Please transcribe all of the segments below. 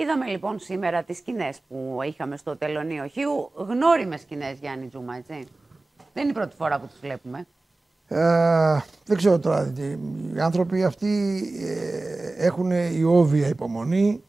Είδαμε λοιπόν σήμερα τις σκηνές που είχαμε στο τελωνίο Χίου. Γνώριμες σκηνές, Γιάννη Τζούμα, έτσι. Δεν είναι η πρώτη φορά που τις βλέπουμε. Ε, δεν ξέρω τώρα. Οι άνθρωποι αυτοί ε, έχουν η υπομονή.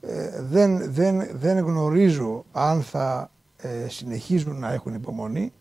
Ε, δεν, δεν, δεν γνωρίζω αν θα ε, συνεχίζουν να έχουν υπομονή.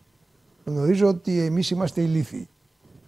Γνωρίζω ότι εμείς είμαστε ηλίθιοι.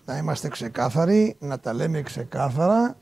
Να είμαστε ξεκάθαροι, να τα λέμε ξεκάθαρα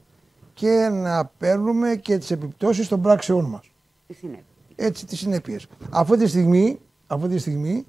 και να παίρνουμε και τις επιπτώσεις των πράξεών μας. Τις Έτσι, τις συνέπειες. Αυτή τη στιγμή, αυτή τη στιγμή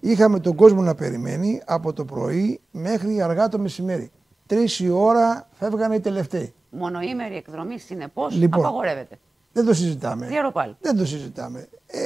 είχαμε τον κόσμο να περιμένει από το πρωί μέχρι αργά το μεσημέρι. Τρεις η ώρα φεύγανε οι τελευταίοι. Μονοήμερη εκδρομή συνεπώς λοιπόν, απαγορεύεται. Δεν το συζητάμε. πάλι. Δεν το συζητάμε. Ε,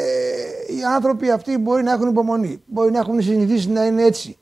οι άνθρωποι αυτοί μπορεί να έχουν υπομονή. Μπορεί να έχουν συνηθίσει να είναι έτσι.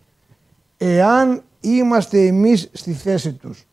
Εάν είμαστε εμείς στη θέση τους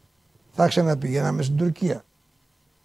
θα ξαναπηγαίναμε στην Τουρκία.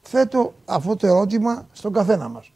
Θέτω αυτό το ερώτημα στον καθένα μας.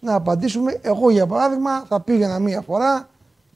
Να απαντήσουμε. Εγώ για παράδειγμα θα πήγαινα μία φορά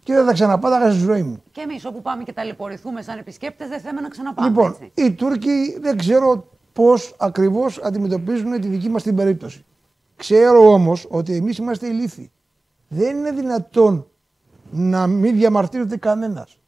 και δεν θα ξαναπάταγα στη ζωή μου. Και εμείς όπου πάμε και ταλαιπωρηθούμε σαν επισκέπτες, δεν θέλουμε να ξαναπάμε. Λοιπόν, έτσι. οι Τούρκοι δεν ξέρω πώς ακριβώς αντιμετωπίζουν τη δική μας την περίπτωση. Ξέρω όμως ότι εμείς είμαστε ηλίθιοι. Δεν είναι δυνατόν να μην διαμαρτύρεται κανένας.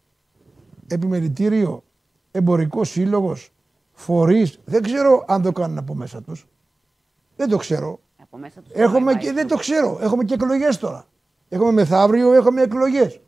Επιμελητήριο, εμπορικός σύλλογος, φορείς. Δεν ξέρω αν το κάνουν από μέσα τους. Δεν το ξέρω. Από μέσα τους Έχουμε και, δεν το ξέρω. Έχουμε και εκλογές τώρα. Έχουμε μεθαύριο, έχουμε εκλογές.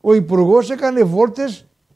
Ο Υπουργός έκανε βόρτε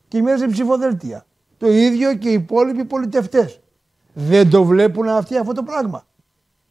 και μοίραζε ψηφοδέλτια. Το ίδιο και οι υπόλοιποι πολιτευτές. Δεν το βλέπουν αυτοί αυτό το πράγμα.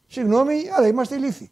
Συγγνώμη, αλλά είμαστε ηλίθιοι.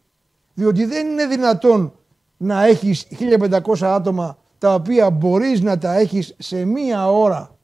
Διότι δεν είναι δυνατόν να έχεις 1500 άτομα τα οποία μπορείς να τα έχεις σε μία ώρα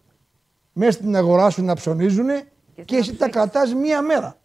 μέσα στην αγορά σου να ψωνίζουν και, και εσύ τα κρατάς μία μέρα.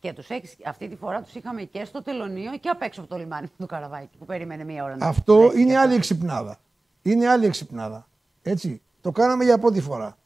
Και τους έχεις, αυτή τη φορά τους είχαμε και στο τελωνίο και απ' έξω από το λιμάνι του Καραβάκη που περίμενε μία ώρα. Αυτό είναι άλλη εξυπνάδα. Είναι άλλη εξυπνάδα. Έτσι. Το κάναμε για πρώτη φορά.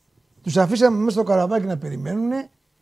Τους αφήσαμε μέσα στο καραβάκι να περιμένουν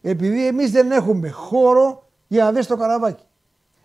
επειδή εμείς δεν έχουμε χώρο για να δεις το καραβάκι.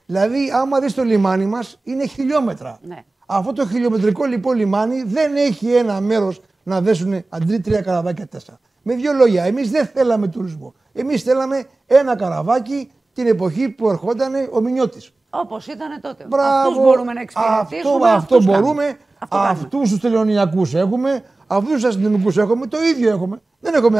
Δηλαδή, άμα δεις το λιμάνι μας, είναι χιλιόμετρα. Ναι. Αυτό το χιλιομετρικό λοιπόν λιμάνι δεν έχει ένα μέρος να δέσουν αντί τρία καραβάκια τέσσερα. Με δύο λόγια, εμείς δεν θέλαμε τουρισμό. Εμείς θέλαμε ένα καραβάκι την εποχή που ερχόταν ο Μινιώτης. Όπως ήταν τότε. Αυτούς μπορούμε να εξυπηρετήσουμε. Αυτό, αυτό μπορούμε. Αυτούς τους τελωνιακούς έχουμε. Αυτούς τους αστυνομικούς έχουμε. Το ίδιο έχουμε. Δεν έχουμε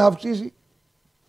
αύξηση.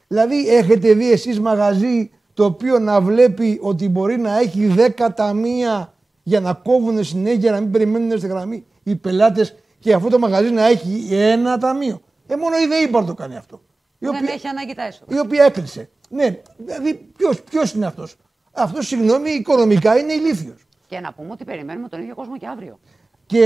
Δηλαδή, έχετε δει εσείς μαγαζί το οποίο να βλέπει ότι μπορεί να έχει 10 ταμεία για να κόβουν συνέχεια, να μην περιμένουν στη γραμμή οι πελάτες και αυτό το μαγαζί να έχει ένα ταμείο. Ε, μόνο η ΔΕΗ το κάνει αυτό. Δεν οποία, έχει ανάγκη τα έσοδα. Η οποία έκλεισε. Ναι, δηλαδή ποιος είναι αυτός; Αυτός, συγγνώμη, οικονομικά είναι ηλίθιος. Και να πούμε ότι περιμένουμε τον ίδιο κόσμο και αύριο. Και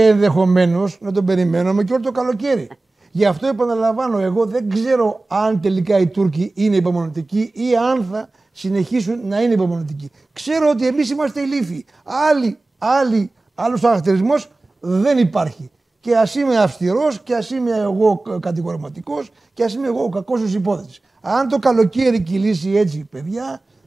ενδεχομένως να τον περιμένουμε και όλο το καλοκαίρι. Γι' αυτό επαναλαμβάνω, εγώ δεν ξέρω αν τελικά οι Τούρκοι είναι υπομονωτικοί ή αν θα συνεχίσουν να είναι υπομονωτικοί. Ξέρω ότι εμείς είμαστε ηλίθιοι. Άλλοι, άλλοι, άλλος χαρακτηρισμό δεν υπάρχει. Και ας είμαι αυστηρός και ας είμαι εγώ κατηγορηματικός και ας είμαι εγώ ο κακός της υπόθεσης. Αν το καλοκαίρι κυλήσει έτσι, παιδιά,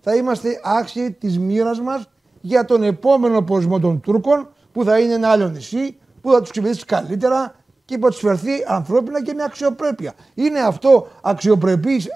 θα είμαστε άξιοι της μοίρας μας για τον επόμενο προσμό των Τούρκων που θα είναι ένα άλλο νησί, που θα τους κυβερνήσει καλύτερα και που θα του φερθεί ανθρώπινα και με αξιοπρέπεια. Είναι αυτό αξιοπρεπής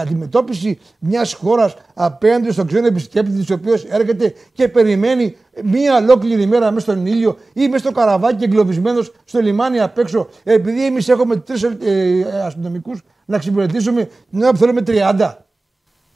αντιμετώπιση μιας χώρας απέναντι στον ξένο επισκέπτη, της οποίο έρχεται και περιμένει μία ολόκληρη μέρα μέσα στον ήλιο ή μέσα στο καραβάκι εγκλωβισμένος στο λιμάνι απ' έξω, επειδή εμείς έχουμε τρεις ε, αστυνομικούς να εξυπηρετήσουμε την ώρα που θέλουμε 30.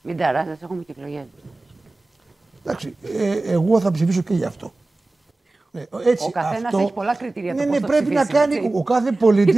Μην ταράζεσαι, έχουμε και εκλογές. Εντάξει, ε, εγώ θα ψηφίσω και γι' αυτό. Ναι, έτσι, ο καθένας αυτό... έχει πολλά κριτήρια. Ναι, ναι, πρέπει να κάνει. Έτσι. Ο κάθε πολίτη.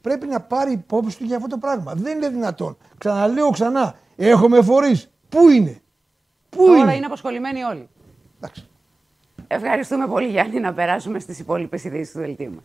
Πρέπει να πάρει υπόψη του για αυτό το πράγμα. Δεν είναι δυνατόν. Ξαναλέω ξανά. Έχουμε φορείς. Πού είναι; Πού Τώρα είναι; είναι απασχολημένοι όλοι. Εντάξει. Ευχαριστούμε πολύ Γιάννη να περάσουμε στις υπόλοιπες ειδήσεις του δελτίου μας.